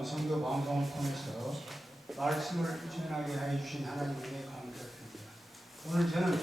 아름다운 성교 방송을 통해서 말씀을 전하게 해주신 하나님께 감사드립니다. 오늘 저는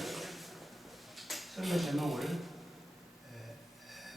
설교 제목을 에,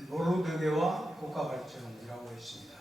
모르드게와 국가 발전이라고 했습니다.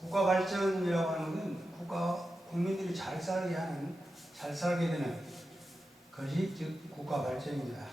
국가 발전이라고 하는 것은 국가 국민들이 잘 살게 하는 잘 살게 되는 것이 즉 국가 발전입니다.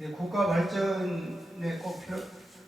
이 국가 발전에 꼭 필요,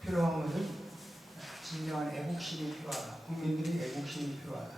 필요한 것은 진정한 애국심이 필요하다. 국민들이 애국심이 필요하다.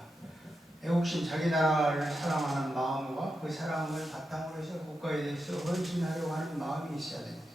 애국심, 자기 나라를 사랑하는 마음과 그 사랑을 바탕으로 해서 국가에 대해서 헌신하려고 하는 마음이 있어야 됩니다.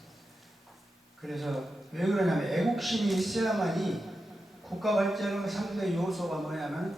그래서 왜 그러냐면 애국심이 있어야만이 국가 발전의 상대 요소가 뭐냐면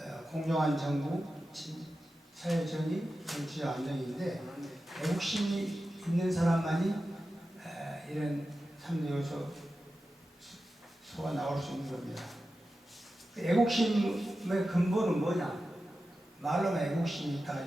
어, 공정한 정부, 진- 사회 정의, 정치적 안정인데 애국심이 있는 사람만이 에, 이런 3대 요소 소가 나올 수 있는 겁니다. 그 애국심의 근본은 뭐냐? 말로만 애국심이 있다.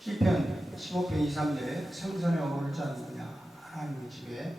시편 15편 2, 3절에 성전에 오를 자는 누구냐? 하나님의 집에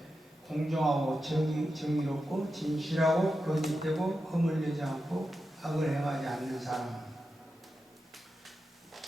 공정하고 정의, 정의롭고 진실하고 거짓되고 허물리지 않고 악을 행하지 않는 사람.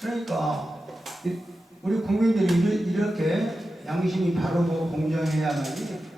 그러니까 이- 우리 국민들이 이렇게 양심이 바르고 공정해야만이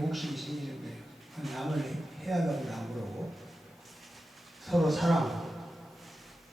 애국심이 생기는 거예요. 남을 해야 하고 남으로 서로 사랑.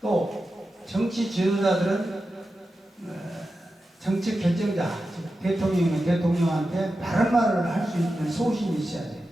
또 정치 지도자들은 어, 정치 결정자, 즉 대통령은 대통령한테 바른 말을 할 수 있는 소신이 있어야 돼.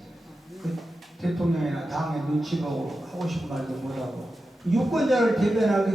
그 대통령이나 당의 눈치 보고 하고 싶은 말도 못하고 유권자를 대변하기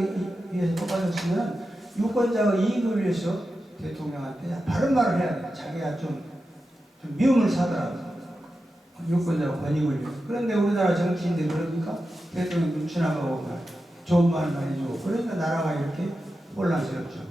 위해서 뽑아줬으면 유권자의 이익을 위해서 대통령한테 바른 말을 해야 돼. 자기가 좀, 좀 미움을 사더라도 유권자 권익을. 그런데 우리나라 정치인들이 그러니까 대통령 눈치나 보고 말, 좋은 말만 해주고 그러니까 나라가 이렇게 혼란스럽죠.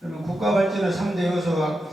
그러면 국가 발전의 3대 요소가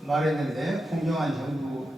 말했는데 공정한 정부,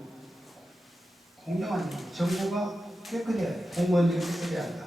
공정한 정부. 정부가 깨끗해야 돼. 공무원들이 깨끗해야 한다.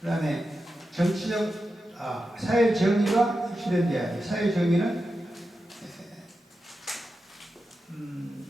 그 다음에 정치적, 아, 사회 정의가 실현돼야 돼. 사회 정의는 음,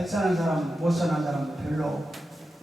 잘 사는 사람, 못 사는 사람 별로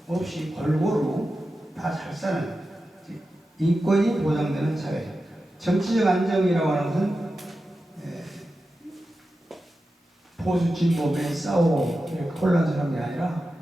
없이 골고루 다 잘 사는 인권이 보장되는 사회. 정치적 안정이라고 하는 것은 에, 보수 진보 매 싸우고 혼란스러운 게 아니라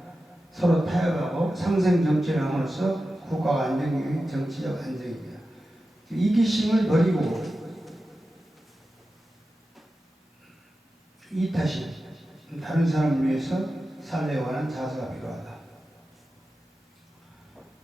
서로 타협하고 상생 정치를 함으로써 국가가 안정이 정치적 안정입니다. 이기심을 버리고 이타심 다른 사람을 위해서 살려고 하는 자세가 필요하다.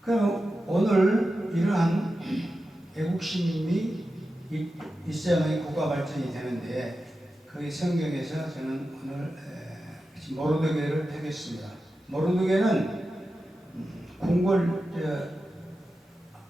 그럼 오늘 이러한 애국심이 이- 있어야만 국가 발전이 되는데 그 성경에서 저는 오늘 에, 모르드게를 택했습니다. 모르드게는 음, 궁궐 저,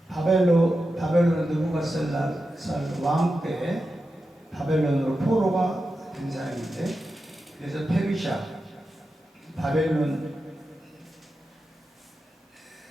바벨로 바벨론 느부갓살살 왕때 바벨론으로 포로가 된 사람인데 그래서 페르시아 바벨론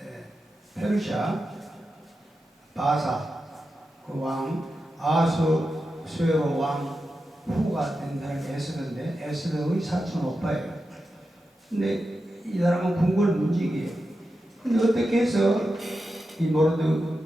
에, 페르시아 바사 그 왕 아수 수에로 왕 후가 된 사람이 에스더인데 에스더의 사촌 오빠예요. 근데 이 사람은 궁궐 문직이에요. 근데 어떻게 해서 이 모르드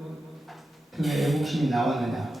등의 애국심이 나왔느냐?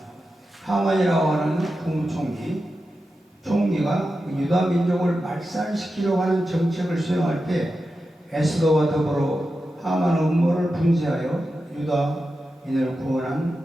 하만이라고 하는 국무총리, 총리가 유다 민족을 말살시키려고 하는 정책을 수행할 때 에스더와 더불어 하만의 음모를 분쇄하여 유다인을 구원한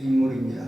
인물입니다.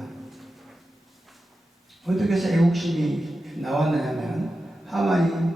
어떻게 해서 애국심이 나왔느냐면 하만이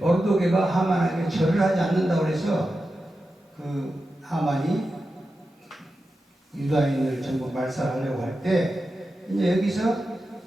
모르도게가 하만에게 절을 하지 않는다고 해서 그 하만이 유다인을 전부 말살하려고 할 때 이제 여기서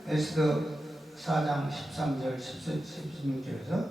에스더 4장 13절 16절에서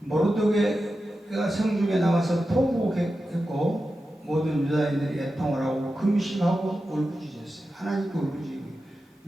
모르도게가 성중에 나와서 통곡했고 모든 유다인들이 애통을 하고 금식하고 울부짖었어요. 하나님께 울부짖고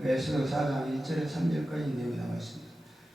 에스더 4장 1절에 3절까지 내용이 나와 있습니다.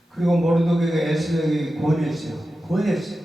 그리고 모르도게가 에스더에게 권했어요. 권했어요.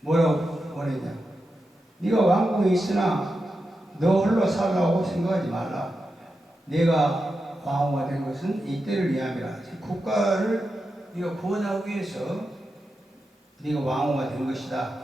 뭐라고 권했냐? 네가 왕궁에 있으나 너 홀로 살라고 생각하지 말라. 내가 왕후가 된 것은 이 때를 위함이라. 국가를 네가 구원하기 위해서 네가 왕후가 된 것이다.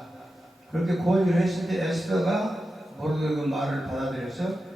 그렇게 고언을 했을 때 에스더가 모르드의 그 말을 받아들여서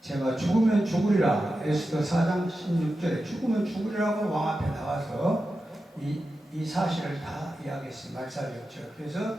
제가 죽으면 죽으리라 에스더 4장 16절에 죽으면 죽으리라고 왕 앞에 나와서 이, 이 사실을 다 이야기했어요. 말살이었죠. 그래서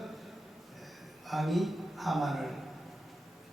왕이 하만을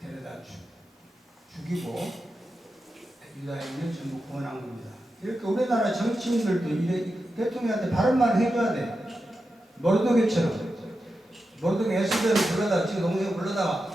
데려다 주, 죽이고 유다인을 전부 구원한 겁니다. 이렇게 우리나라 정치인들도 이래, 대통령한테 말을 해줘야 돼. 모르도게처럼. 모르도게 에스더를 불러다가 지금 동생 불러다가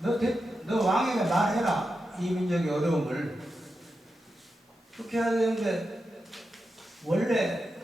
너, 대, 너 왕에게 말해라. 이 민족의 어려움을. 그렇게 해야 되는데 원래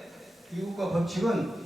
미국과 법칙은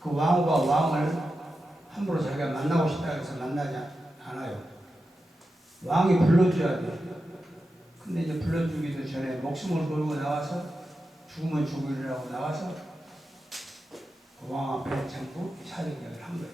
그 왕과 왕을 함부로 자기가 만나고 싶다 해서 만나지 않아요. 왕이 불러줘야 돼. 근데 이제 불러주기도 전에 목숨을 걸고 나와서 죽으면 죽으리라고 나와서 그왕 앞에 전부 사정 이야기를 한 거예요.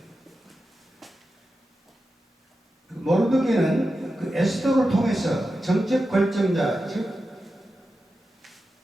그 모르드게는 그 에스더를 통해서 정책 결정자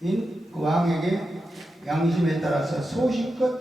즉인 그 왕에게 양심에 따라서 소신껏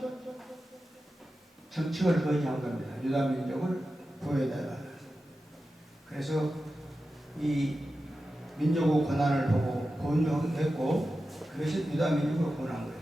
정책을 건의한 겁니다. 유다 민족을 보여달라. 그래서 이 민족의 고난을 보고 권유했고 그래서 유다 민족을 구원한 거예요.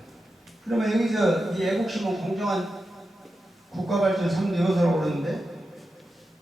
그러면 여기서 이 애국심은 공정한 국가 발전 3대 요소라고 그러는데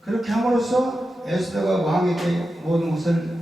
그렇게 함으로써 에스더가 왕에게 모든 것을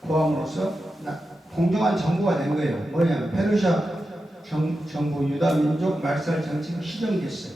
고함으로써 나- 공정한 정부가 된 거예요. 뭐냐면 페르시아 정, 정부 유다 민족 말살 정책이 시정됐어요.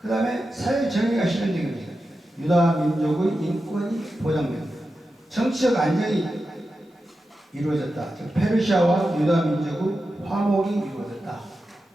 그 다음에 사회 정의가 실현된 겁니다. 유다 민족의 인권이 보장됩니다. 정치적 안정이 이루어졌다. 즉 페르시아와 유다 민족의 화목이 이루어졌다.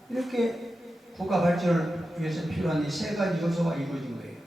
이렇게 국가 발전을 위해서 필요한 이 세 가지 요소가 이루어진 거예요.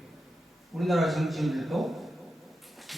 우리나라 정치인들도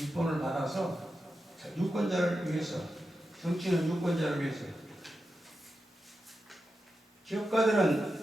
유권을 받아서 자, 유권자를 위해서 정치는 유권자를 위해서 기업가들은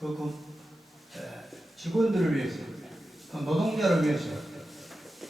그, 그 에, 직원들을 위해서 그 노동자를 위해서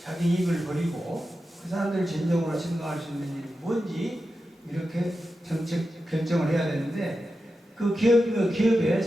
자기 이익을 버리고 그 사람들이 진정으로 생각할 수 있는 일이 뭔지 이렇게 정책 결정을 해야 되는데 그 기업 그 기업의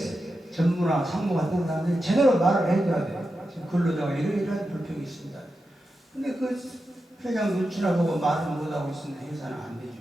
전무나 상무 같은 사람들이 제대로 말을 해줘야 돼요. 지금 근로자가 이러이러한 불평이 있습니다. 근데 그 회장 눈치나 보고 말을 못하고 있으면 회사는 안 되죠.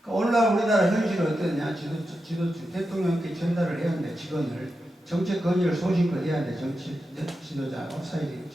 그러니까 오늘날 우리나라 현실은 어떠냐? 지도, 지도, 대통령께 전달을 해야 하는데 직원을 정책 건의를 소신껏 해야 하는데 정치 지도자하고 사회적이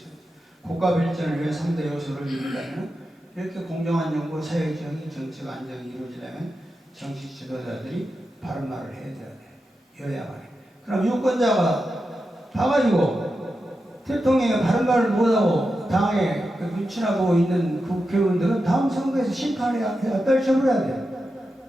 죠. 국가 발전을 위한 3대 요소를 이루려면 이렇게 공정한 정부, 사회적인 정책 안정이 이루어지려면 정치 지도자들이 바른 말을 해야 돼야 돼. 여야 말이. 그럼 유권자가 봐가지고 대통령이 바른 말을 못하고 당에 그 보고 있는 국회의원들은 다음 선거에서 심판해야 해야 떨쳐버려야 돼.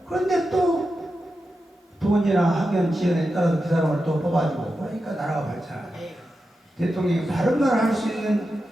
그런데 또두 번째나 하면 지연에 따라서 그 사람을 또 뽑아주고 그러니까 나라가 발전하는 거예요. 대통령이 바른 말을 할 수 있는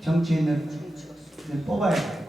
정치인을 뽑아야 돼요.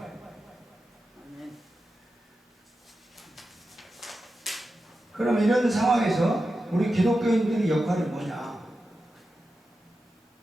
그럼 이런 상황에서 우리 기독교인들의 역할이 뭐냐?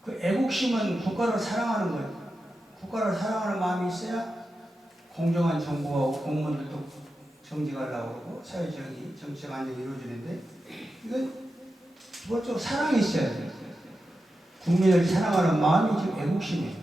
그 애국심은 국가를 사랑하는 거예요. 국가를 사랑하는 마음이 있어야 공정한 정부와 공무원들도 정직하려고 그러고 사회적인 정책 안정이 이루어지는데 이건 기본적으로 사랑이 있어야 돼요. 국민을 사랑하는 마음이 지금 애국심이에요.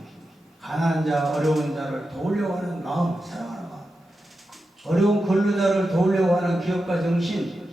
가난한 자, 어려운 자를 도우려고 하는 마음, 사랑하는 마음. 어려운 근로자를 도우려고 하는 기업가 정신,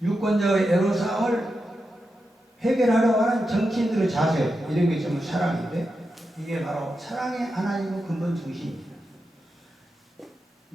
유권자의 애로사항을 해결하려고 하는 정치인들의 자세, 이런 게 전부 사랑인데, 이게 바로 사랑의 하나님의 근본 정신입니다.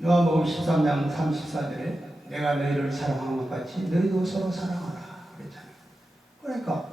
요한복음 13장 34절에 내가 너희를 사랑한 것 같이 너희도 서로 사랑하라 그랬잖아요. 그러니까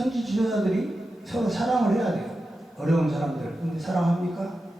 이 정치 지도자들이 서로 사랑을 해야 돼요. 어려운 사람들. 근데 사랑합니까?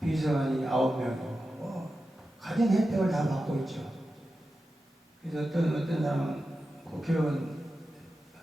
비서관이 아홉 명이고 뭐 가진 혜택을 다 받고 있죠. 그래서 어떤 어떤 사람은 국회의원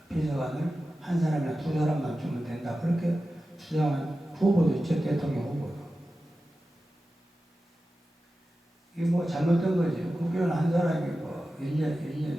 비서관을 한 사람이나 두 사람만 주면 된다. 그렇게 주장한 후보도 있죠. 대통령 후보도. 이게 뭐 잘못된 거지. 국회의원 한 사람이 뭐 1년, 1년,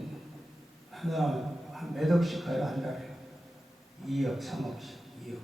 한 사람 한 몇 억씩 가요, 한 달에. 2억, 3억씩, 2억.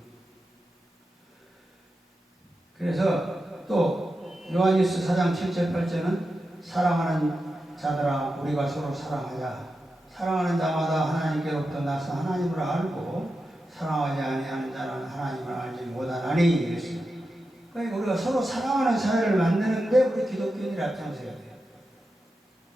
그래서 또 요한일서 4장 7절 8절은 사랑하는 자들아 우리가 서로 사랑하자. 사랑하는 자마다 하나님께로부터 나서 하나님을 알고 사랑하지 아니하는 자는 하나님을 알지 못하나니 이랬습니다. 그러니까 우리가 서로 사랑하는 사회를 만드는데 우리 기독교인들이 앞장서야 돼요.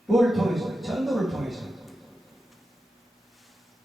뭘 통해서? 전도를 통해서.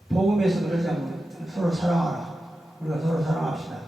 복음에서 그러자면 서로 사랑하라. 우리가 서로 사랑합시다.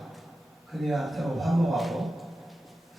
그래야 서로 화목하고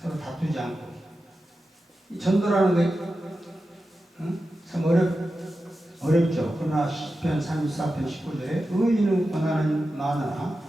서로 다투지 않고. 이 전도라는 게 응? 참 어렵, 어렵죠. 그러나 10편 34편 19절에 의인은 고난은 많으나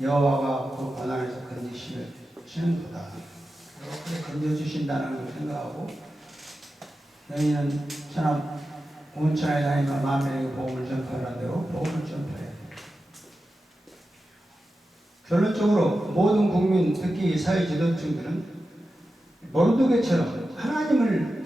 여호와가 그 고난에서 건지시면 주는도다. 이렇게 건져주신다는 걸 생각하고 너희는 천하 온천에 다니며 만민에게 복음을 전파하는 대로 복음을 전파해야 돼. 결론적으로 모든 국민 특히 사회 지도층들은 모르드게처럼 하나님을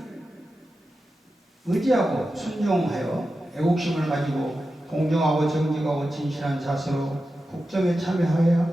의지하고 순종하여 애국심을 가지고 공정하고 정직하고 진실한 자세로 국정에 참여하여야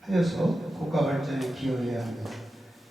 하여서 국가 발전에 기여해야 합니다.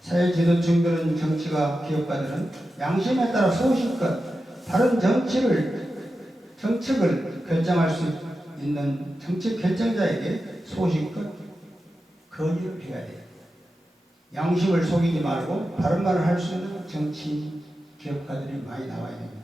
사회 지도층들은 정치가 기업가들은 양심에 따라 소신껏 바른 정치를 정책을 결정할 수 있 는 정책 결정자에게 소신껏 건의를 해야 돼요. 양심을 속이지 말고 바른 말을 할 수 있는 정치 기업가들이 많이 나와야 됩니다.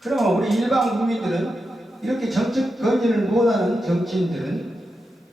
그러면 우리 일반 국민들은 이렇게 정책 건의를 못하는 정치인들은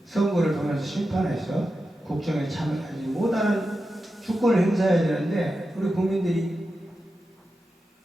선거를 통해서 심판해서 국정에 참여하지 못하는 주권을 행사해야 되는데 우리 국민들이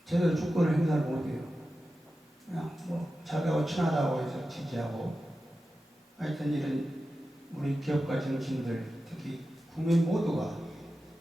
제대로 주권을 행사를 못해요. 그냥 뭐 자기하고 친하다고 해서 지지하고 하여튼 이런 우리 기업가 정치인들 특히 국민 모두가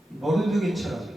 모르드기처럼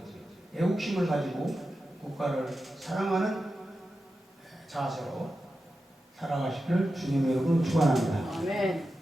애국심을 가지고 국가를 사랑하는 자세로 살아가시길 주님의 이름으로 축원합니다. 아멘.